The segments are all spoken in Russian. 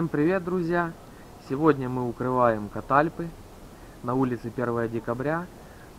Всем привет, друзья! Сегодня мы укрываем катальпы на улице 1 декабря.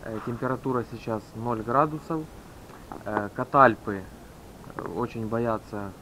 Э, Температура сейчас 0 градусов. Э, Катальпы э, очень боятся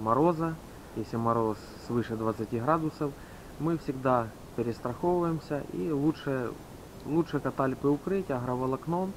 мороза. Если мороз свыше 20 градусов, мы всегда перестраховываемся и лучше, лучше катальпы укрыть агроволокном,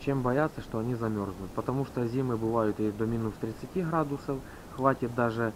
чем бояться, что они замерзнут. Потому что зимы бывают и до минус 30 градусов. Хватит даже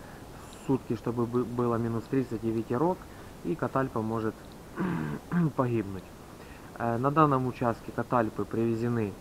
сутки, чтобы бы- было минус 30 и ветерок, и катальпа может погибнуть. Э, На данном участке катальпы привезены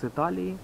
с Италии.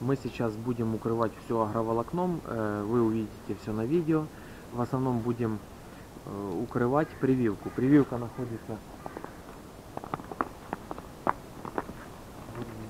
Мы сейчас будем укрывать все агроволокном. э, Вы увидите все на видео. В основном будем э, укрывать прививку. Прививка находится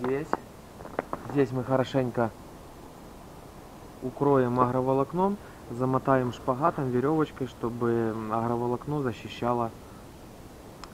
здесь. Здесь мы хорошенько укроем агроволокном, замотаем шпагатом, веревочкой, чтобы агроволокно защищало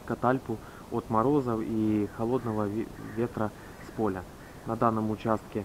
катальпу от морозов и холодного ве- ветра с поля. На данном участке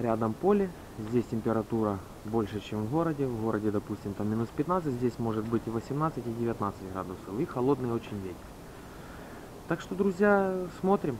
рядом поле, здесь температура больше, чем в городе. В городе, допустим, там минус 15, здесь может быть и 18, и 19 градусов. И холодный очень ветер. Так что, друзья, смотрим.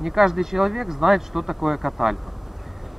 Не каждый человек знает, что такое катальпа.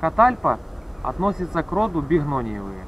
Катальпа относится к роду бигнониевые.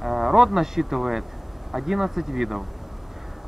Э, Род насчитывает 11 видов.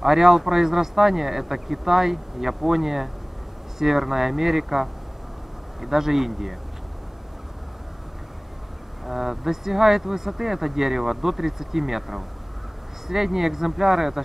Ареал произрастания это Китай, Япония, Северная Америка и даже Индия. Э, Достигает высоты это дерево до 30 метров. Средние экземпляры это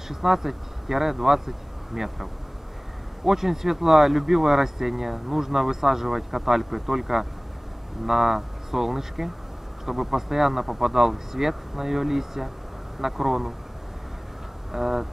16-20 метров. Очень светлолюбивое растение. Нужно высаживать катальпы только на солнышке, чтобы постоянно попадал свет на ее листья, на крону. Э,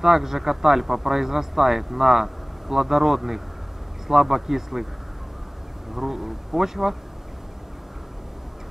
Также катальпа произрастает на плодородных, слабокислых почвах.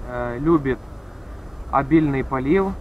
Э, Любит обильный полив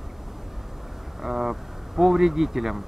э, по вредителям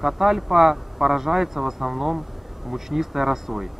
Катальпа поражается в основном мучнистой росой.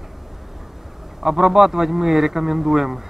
Обрабатывать мы рекомендуем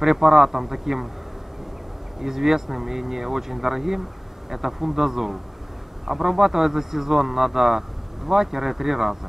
препаратом таким известным и не очень дорогим. Это фундазол. Обрабатывать за сезон надо 2-3 раза.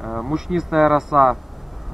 Э, Мучнистая роса,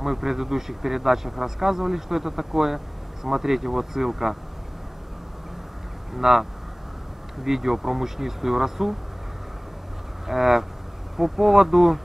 мы в предыдущих передачах рассказывали, что это такое. Смотрите, вот ссылка на видео про мучнистую росу. Э, По поводу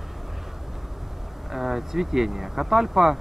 э, цветения. Катальпа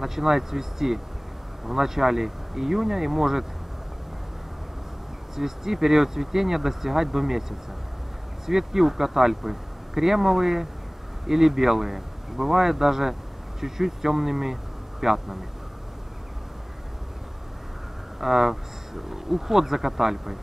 начинает цвести в начале июня и может цвести, период цветения достигать до месяца. Цветки у катальпы кремовые или белые. Бывает даже чуть-чуть темными пятнами. Э, Уход за катальпой.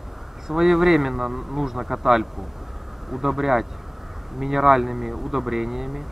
Своевременно нужно катальпу удобрять минеральными удобрениями,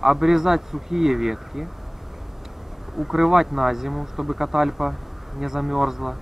обрезать сухие ветки, укрывать на зиму, чтобы катальпа не замерзла.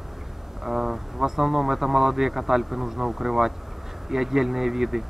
Э, В основном это молодые катальпы нужно укрывать и отдельные виды.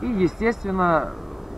И, естественно,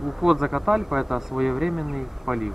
уход за катальпой это своевременный полив.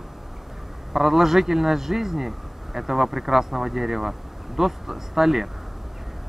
Продолжительность жизни этого прекрасного дерева до ст- 100 лет.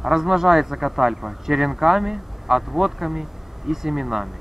Размножается катальпа черенками, отводками и семенами.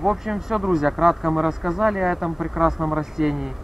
В общем, все, друзья, кратко мы рассказали о этом прекрасном растении.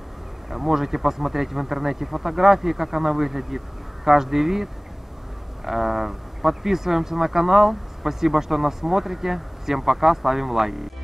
Можете посмотреть в интернете фотографии, как она выглядит, каждый вид. Э, Подписываемся на канал. Спасибо, что нас смотрите. Всем пока, ставим лайки.